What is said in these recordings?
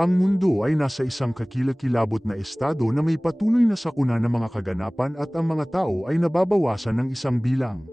Ang mundo ay nasa isang kakilakilabot na estado na may patuloy na sakuna ng mga kaganapan at ang mga tao ay nababawasan ng isang bilang.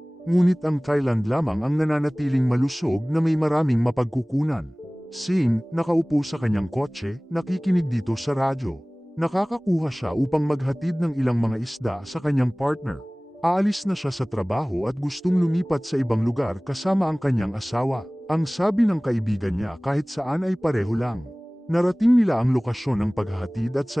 Ngunit ang Thailand lamang ang nananatiling malusog na may maraming mapagkukunan. Singh, nakaupo sa kanyang kotse, nakikinig dito sa radyo. Nakakakuha siya upang maghatid ng ilang mga isda sa kanyang partner. Aalis na siya sa trabaho at gustong lumipat sa ibang lugar kasama ang kanyang asawa. Ang sabi ng kaibigan niya kahit saan ay pareho lang. Narating nila ang lokasyon ng paghahatid at sa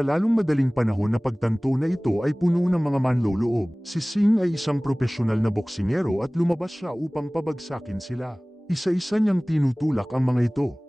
lalong madaling panahon na pagtanto na ito ay puno ng mga manloloob. Si Singh ay isang profesional na boksingero at lumabas siya upang pabagsakin sila. Isa-isa niyang tinutulak ang mga ito.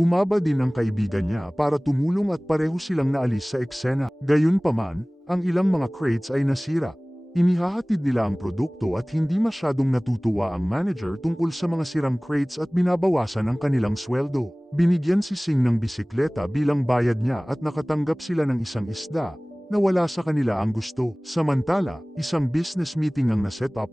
Bumaba din ang kaibigan niya para tumulong at pareho silang naalis sa eksena. Gayunpaman, ang ilang mga crates ay nasira. Inihahatid nila ang produkto at hindi masyadong natutuwa ang manager tungkol sa mga sirang crates at binabawasan ang kanilang sweldo. Binigyan si Singh ng bisikleta bilang bayad niya at nakatanggap sila ng isang isda na wala sa kanila ang gusto. Samantala, isang business meeting ang naset up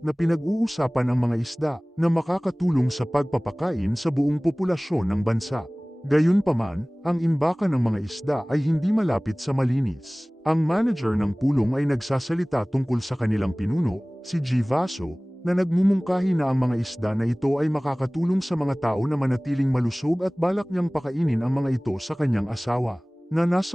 na pinag-uusapan ang mga isda na makakatulong sa pagpapakain sa buong populasyon ng bansa. Gayunpaman, ang imbakan ng mga isda ay hindi malapit sa malinis. Ang manager ng pulong ay nagsasalita tungkol sa kanilang pinuno, si G. Vaso, na nagmumungkahi na ang mga isda na ito ay makakatulong sa mga tao na manatiling malusog at balak niyang pakainin ang mga ito sa kanyang asawa, na nasa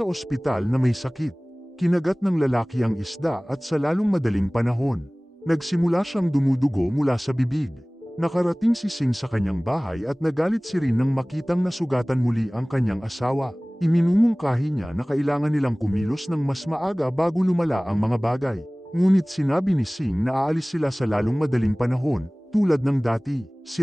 ospital na may sakit. Kinagat ng lalaki ang isda at sa lalong madaling panahon, nagsimula siyang dumudugo mula sa bibig. Nakarating si Singh sa kanyang bahay at nagalit si Rin nang makitang nasugatan muli ang kanyang asawa. Iminumungkahi niya na kailangan nilang kumilos ng mas maaga bago lumala ang mga bagay. Ngunit sinabi ni Singh na aalis sila sa lalong madaling panahon, tulad ng dati. Si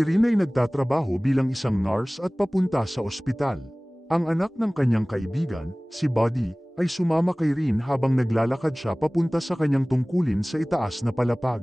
Rin ay nagtatrabaho bilang isang nurse at papunta sa ospital. Ang anak ng kanyang kaibigan, si Buddy, ay sumama kay Rin habang naglalakad siya papunta sa kanyang tungkulin sa itaas na palapag.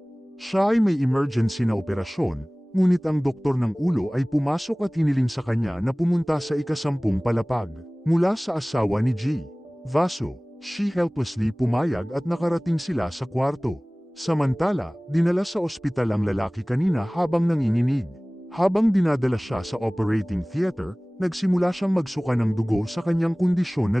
Siya ay may emergency na operasyon, ngunit ang doktor ng ulo ay pumasok at hiniling sa kanya na pumunta sa ikasampung palapag. Mula sa asawa ni G. Vaso, she helplessly pumayag at nakarating sila sa kwarto. Samantala, dinala sa ospital ang lalaki kanina habang nanginginig. Habang dinadala siya sa operating theater, nagsimula siyang magsuka ng dugo sa kanyang kondisyon na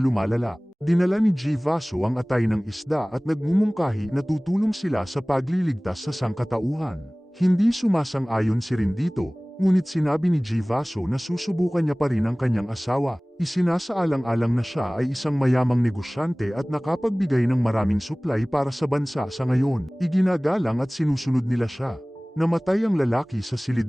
lumalala. Dinala ni G. Ang atay ng isda at nagmumungkahi na tutulong sila sa pagliligtas sa sangkatauhan. Hindi sumasang-ayon si Rin dito, ngunit sinabi ni G. Na susubukan niya pa rin ang kanyang asawa. Isinasaalang-alang na siya ay isang mayamang negosyante at nakapagbigay ng maraming supply para sa bansa sa ngayon. Iginagalang at sinusunod nila siya. Namatay ang lalaki sa silid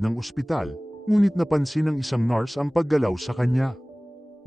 ng ospital, ngunit napansin ng isang nurse ang paggalaw sa kanya.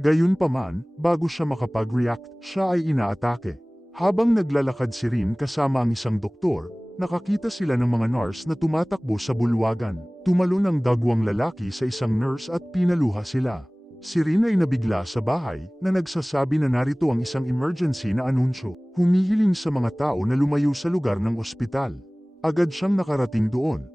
Gayunpaman, bago siya makapag-react, siya ay inaatake. Habang naglalakad si Rin kasama ang isang doktor, nakakita sila ng mga nurse na tumatakbo sa bulwagan. Tumalon ang dagwang lalaki sa isang nurse at pinaluha sila. Si Rin ay nabigla sa bahay na nagsasabi na narito ang isang emergency na anunsyo. Humihiling sa mga tao na lumayo sa lugar ng ospital. Agad siyang nakarating doon,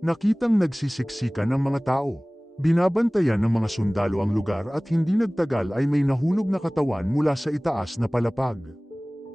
nakitang nagsisiksikan ng mga tao. Binabantayan ng mga sundalo ang lugar at hindi nagtagal ay may nahulog na katawan mula sa itaas na palapag.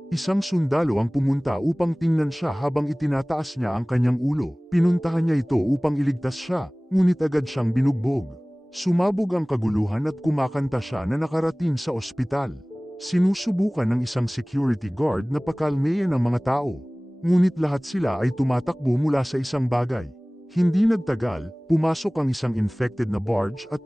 Isang sundalo ang pumunta upang tingnan siya habang itinataas niya ang kanyang ulo. Pinuntahan niya ito upang iligtas siya, ngunit agad siyang binugbog. Sumabog ang kaguluhan at kumakanta siya na nakarating sa ospital. Sinusubukan ng isang security guard na pakalmeyan ang mga tao. Ngunit lahat sila ay tumatakbo mula sa isang bagay. Hindi nagtagal, pumasok ang isang infected na barge at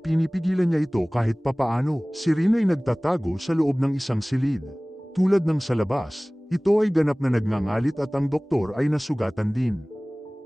pinipigilan niya ito kahit papaano. Si Rin ay nagtatago sa loob ng isang silid. Tulad ng sa labas, ito ay ganap na nagngangalit at ang doktor ay nasugatan din.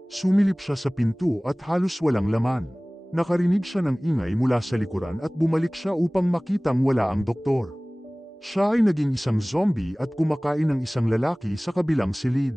Sumilip siya sa pinto at halos walang laman. Nakarinig siya ng ingay mula sa likuran at bumalik siya upang makitang wala ang doktor. Siya ay naging isang zombie at kumakain ng isang lalaki sa kabilang silid.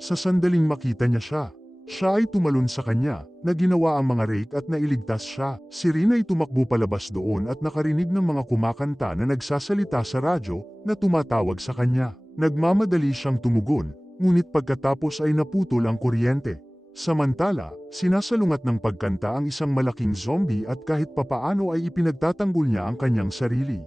Sa sandaling makita niya siya, siya ay tumalon sa kanya, na ginawa ang mga rake at nailigtas siya. Si Rin ay tumakbo palabas doon at nakarinig ng mga kumakanta na nagsasalita sa radyo na tumatawag sa kanya. Nagmamadali siyang tumugon, ngunit pagkatapos ay naputol ang kuryente. Samantala, sinasalungat ng pagkanta ang isang malaking zombie at kahit papaano ay ipinagtatanggol niya ang kanyang sarili.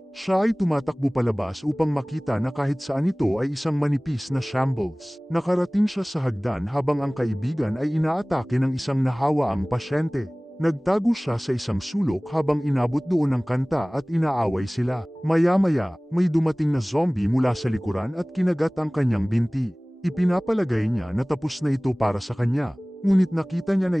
Siya ay tumatakbo palabas upang makita na kahit saan ito ay isang manipis na shambles. Nakarating siya sa hagdan habang ang kaibigan ay inaatake ng isang nahawaang pasyente. Nagtago siya sa isang sulok habang inabot doon ang kanta at inaaway sila. Maya-maya, may dumating na zombie mula sa likuran at kinagat ang kanyang binti. Ipinapalagay niya na tapos na ito para sa kanya, ngunit nakita niya na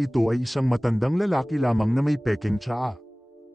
ito ay isang matandang lalaki lamang na may pekeng tsaa.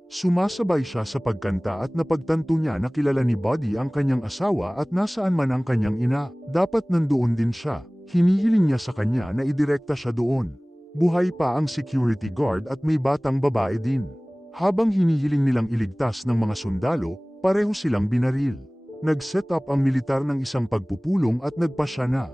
Sumasabay siya sa pagkanta at napagtanto niya na kilala ni Buddy ang kanyang asawa at nasaan man ang kanyang ina. Dapat nandoon din siya. Hinihiling niya sa kanya na idirekta siya doon. Buhay pa ang security guard at may batang babae din. Habang hinihiling nilang iligtas ng mga sundalo, pareho silang binaril. Nag-set up ang militar ng isang pagpupulong at nagpasya na.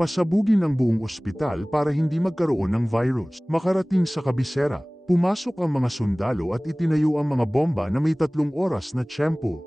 Pasabugin ang buong ospital para hindi magkaroon ng virus. Makarating sa kabisera, pumasok ang mga sundalo at itinayo ang mga bomba na may tatlong oras na tiyempo.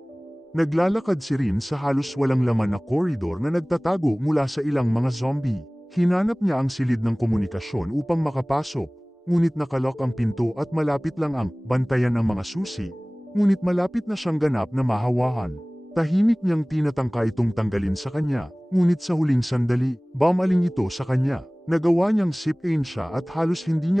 Naglalakad si Rin sa halos walang laman na koridor na nagtatago mula sa ilang mga zombie. Hinanap niya ang silid ng komunikasyon upang makapasok, ngunit nakalok ang pinto at malapit lang ang bantayan ng mga susi, ngunit malapit na siyang ganap na mahawahan. Tahimik niyang tinatangka itong tanggalin sa kanya, ngunit sa huling sandali, bamaling ito sa kanya. Nagawa niyang sip-in siya at halos hindi niya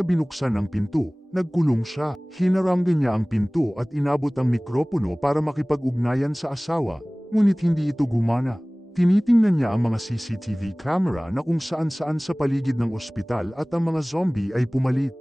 binuksan ang pinto. Nagkulong siya. Hinaranggan niya ang pinto at inabot ang mikropono para makipag-ugnayan sa asawa, ngunit hindi ito gumana. Tinitingnan niya ang mga CCTV camera na kung saan-saan sa paligid ng ospital at ang mga zombie ay pumalit.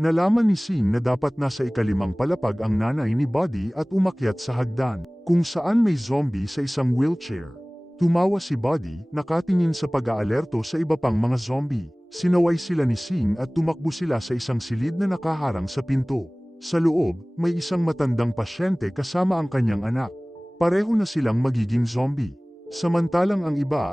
Nalaman ni Sing na dapat nasa ikalimang palapag ang nanay ni Buddy at umakyat sa hagdan, kung saan may zombie sa isang wheelchair. Tumawa si Buddy, nakatingin sa pag-aalerto sa iba pang mga zombie. Sinaway sila ni Sing at tumakbo sila sa isang silid na nakaharang sa pinto. Sa loob, may isang matandang pasyente kasama ang kanyang anak. Pareho na silang magiging zombie. Samantalang ang iba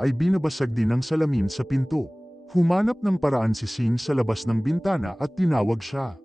ay binabasag din ng salamin sa pinto. Humanap ng paraan si Sing sa labas ng bintana at tinawag siya.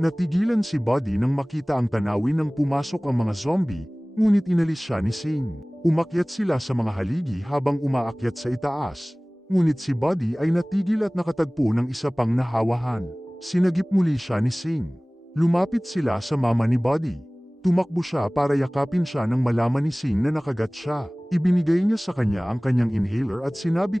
Natigilan si Buddy nang makita ang tanawin ng pumasok ang mga zombie, ngunit inalis siya ni Sing. Umakyat sila sa mga haligi habang umaakyat sa itaas. Ngunit si Buddy ay natigil at nakatagpo ng isa pang nahawahan. Sinagip muli siya ni Sing. Lumapit sila sa mama ni Buddy. Tumakbo siya para yakapin siya nang malaman ni Sing na nakagat siya. Ibinigay niya sa kanya ang kanyang inhaler at sinabi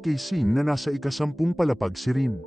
kay Sing na nasa ikasampung palapag si Rin.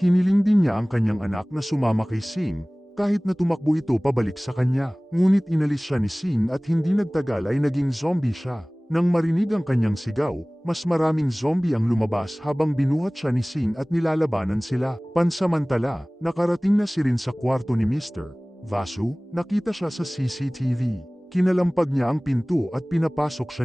Hiniling din niya ang kanyang anak na sumama kay Sing, kahit na tumakbo ito pabalik sa kanya. Ngunit inalis siya ni Sing at hindi nagtagal ay naging zombie siya. Nang marinig ang kanyang sigaw, mas maraming zombie ang lumabas habang binuhat siya ni Sing at nilalabanan sila. Pansamantala, nakarating na si Rin sa kwarto ni Mr. Vasu, nakita siya sa CCTV. Kinalampag niya ang pinto at pinapasok siya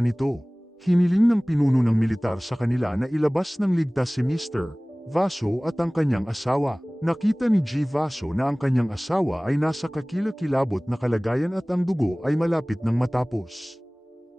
nito. Hiniling ng pinuno ng militar sa kanila na ilabas ng ligtas si Mr. Vaso at ang kanyang asawa. Nakita ni G. Vaso na ang kanyang asawa ay nasa kakilakilabot na kalagayan at ang dugo ay malapit ng matapos.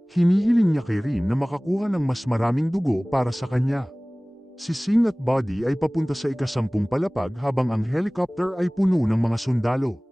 Hinihiling niya kay Rin na makakuha ng mas maraming dugo para sa kanya. Si Sing at Buddy ay papunta sa ikasampung palapag habang ang helicopter ay puno ng mga sundalo.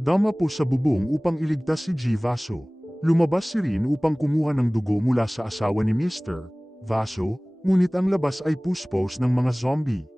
Dama po sa bubong upang iligtas si G. Vaso. Lumabas si Rin upang kumuha ng dugo mula sa asawa ni Mr. Vaso, ngunit ang labas ay puspos ng mga zombie.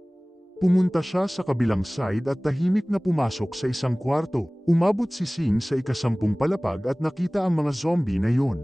Pumunta siya sa kabilang side at tahimik na pumasok sa isang kwarto. Umabot si Sing sa ikasampung palapag at nakita ang mga zombie na yun.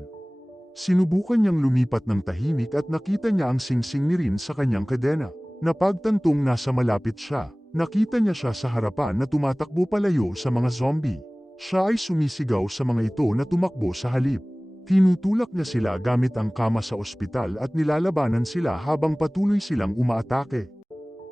Sinubukan niyang lumipat ng tahimik at nakita niya ang singsing ni Rin sa kanyang kadena. Napagtantong nasa malapit siya. Nakita niya siya sa harapan na tumatakbo palayo sa mga zombie. Siya ay sumisigaw sa mga ito na tumakbo sa halip. Tinutulak niya sila gamit ang kama sa ospital at nilalabanan sila habang patuloy silang umaatake.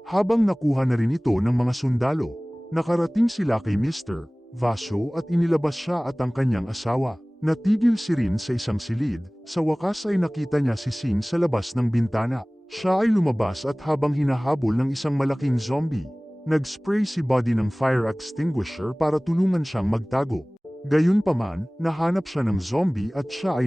Habang nakuha na rin ito ng mga sundalo, nakarating sila kay Mr. Vaso at inilabas siya at ang kanyang asawa. Natigil si Rin sa isang silid, sa wakas ay nakita niya si Sing sa labas ng bintana. Siya ay lumabas at habang hinahabol ng isang malaking zombie, nag-spray si Buddy ng fire extinguisher para tulungan siyang magtago. Gayunpaman, nahanap siya ng zombie at siya ay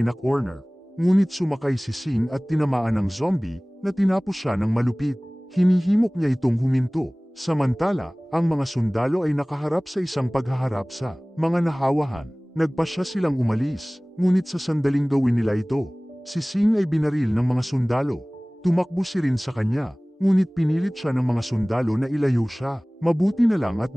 na-corner. Ngunit sumakay si Sing at tinamaan ng zombie na tinapos siya ng malupit. Hinihimok niya itong huminto. Samantala, ang mga sundalo ay nakaharap sa isang paghaharap sa mga nahawahan. Nagpasya silang umalis, ngunit sa sandaling gawin nila ito, si Sing ay binaril ng mga sundalo. Tumakbo si Rin sa kanya, ngunit pinilit siya ng mga sundalo na ilayo siya. Mabuti na lang at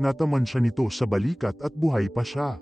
nataman siya nito sa balikat at buhay pa siya.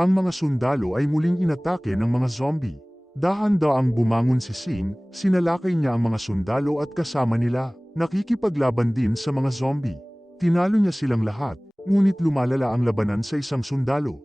Ang mga sundalo ay muling inatake ng mga zombie. Dahan-daang bumangon si Sing, sinalakay niya ang mga sundalo at kasama nila. Nakikipaglaban din sa mga zombie. Tinalo niya silang lahat, ngunit lumalala ang labanan sa isang sundalo.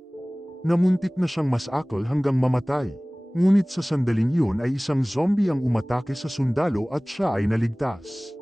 Namuntik na siyang masakol hanggang mamatay. Ngunit sa sandaling iyon ay isang zombie ang umatake sa sundalo at siya ay naligtas.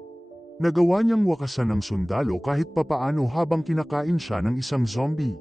Nagawa niyang wakasan ng sundalo kahit papaano habang kinakain siya ng isang zombie.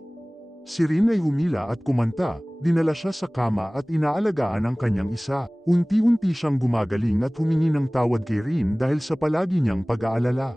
Si Rin ay humila at kumanta, dinala siya sa kama at inaalagaan ang kanyang isa. Unti-unti siyang gumagaling at humingi ng tawad kay Rin dahil sa palagi niyang pag-aalala.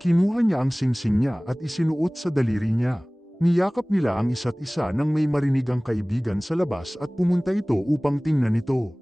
Kinuha niya ang singsing niya at isinuot sa daliri niya. Niyakap nila ang isa't isa nang may marinig ang kaibigan sa labas at pumunta ito upang tingnan ito.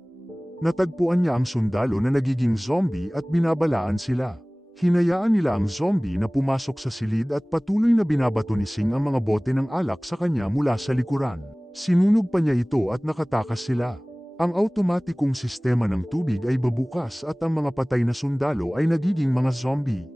Natagpuan niya ang sundalo na nagiging zombie at binabalaan sila. Hinayaan nila ang zombie na pumasok sa silid at patuloy na binabato ni Sing ang mga bote ng alak sa kanya mula sa likuran. Sinunog pa niya ito at nakatakas sila. Ang automatikong sistema ng tubig ay babukas at ang mga patay na sundalo ay nagiging mga zombie.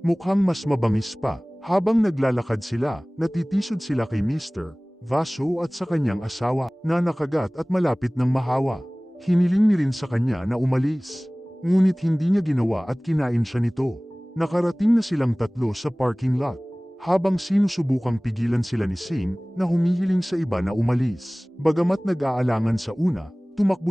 Mukhang mas mabangis pa. Habang naglalakad sila, natitisod sila kay Mr. Vaso at sa kanyang asawa, na nakagat at malapit ng mahawa. Hiniling ni rin sa kanya na umalis. Ngunit hindi niya ginawa at kinain siya nito. Nakarating na silang tatlo sa parking lot. Habang sinusubukang pigilan sila ni Sing na humihiling sa iba na umalis. Bagamat nag-aalangan sa una, tumakbo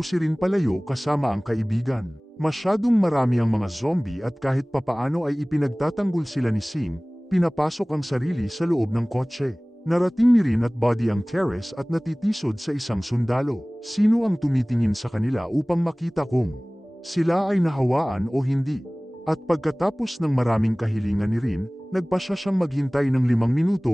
si rin palayo kasama ang kaibigan. Masyadong marami ang mga zombie at kahit papaano ay ipinagtatanggol sila ni Sing, pinapasok ang sarili sa loob ng kotse. Narating ni Rin at Buddy ang terrace at natitisod sa isang sundalo. Sino ang tumitingin sa kanila upang makita kung sila ay nahawaan o hindi. At pagkatapos ng maraming kahilingan ni Rin, nagpasya siyang maghintay ng limang minuto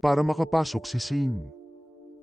para makapasok si Sing.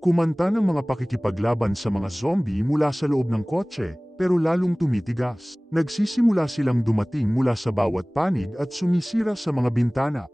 Kumanta ng mga pakikipaglaban sa mga zombie mula sa loob ng kotse, pero lalong tumitigas. Nagsisimula silang dumating mula sa bawat panig at sumisira sa mga bintana.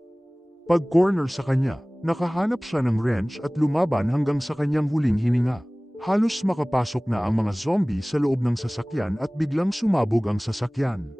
Pag corner sa kanya, nakahanap siya ng wrench at lumaban hanggang sa kanyang huling hininga. Halos makapasok na ang mga zombie sa loob ng sasakyan at biglang sumabog ang sasakyan.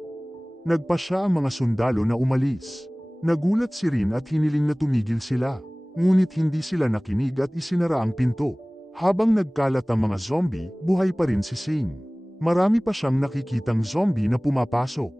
Nagpa siya ang mga sundalo na umalis. Nagulat si Rin at hiniling na tumigil sila. Ngunit hindi sila nakinig at isinara ang pinto. Habang nagkalat ang mga zombie, buhay pa rin si Sing. Marami pa siyang nakikitang zombie na pumapasok.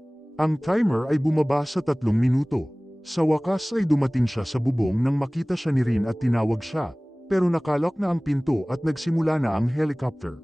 Ang timer ay bumaba sa tatlong minuto. Sa wakas ay dumating siya sa bubong nang makita siya ni Rin at tinawag siya, pero nakalak na ang pinto at nagsimula na ang helicopter.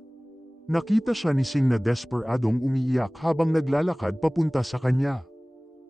Nakita siya ni Sing na desperadong umiiyak habang naglalakad papunta sa kanya.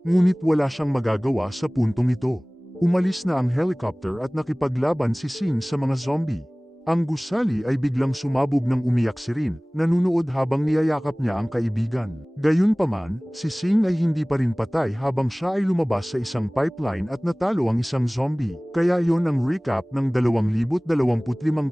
Ngunit wala siyang magagawa sa puntong ito. Umalis na ang helicopter at nakipaglaban si Sing sa mga zombie. Ang gusali ay biglang sumabog ng umiyak si Rin, nanunood habang niyayakap niya ang kaibigan. Gayunpaman, si Sing ay hindi pa rin patay habang siya ay lumabas sa isang pipeline at natalo ang isang zombie. Kaya yon ang recap ng 2025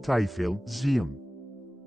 Typhil Zium.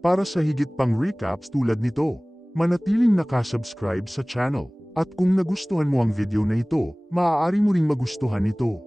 Para sa higit pang recaps tulad nito, manatiling nakasubscribe sa channel. At kung nagustuhan mo ang video na ito, maaari mo ring magustuhan ito.